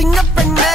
சிங்கப்பெண்ணே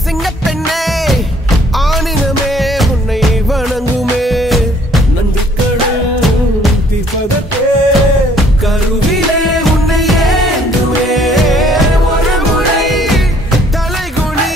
சிங்கப்பெண்ணே ஆனினமே உன்னை வணங்குமே. நந்திக்கடல் திபதத்தே கருவிலே உன்னை ஏந்துமே. ஒரு முறை தலைகுணி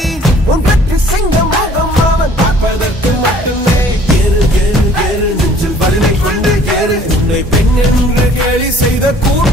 உன் பற்றி சிங்க முகம் அவன் பார்ப்பதற்கு மட்டுமே. கேரு கேரு கேரு நெஞ்சில் பதிலை கொண்டு கேரு உன்னை பெண் என்று கேலி செய்த கூறு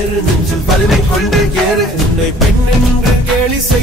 கயிறு நெஞ்சில் வலிமை கொண்டு ஏறு. உன்னை பெண் என்று கேலி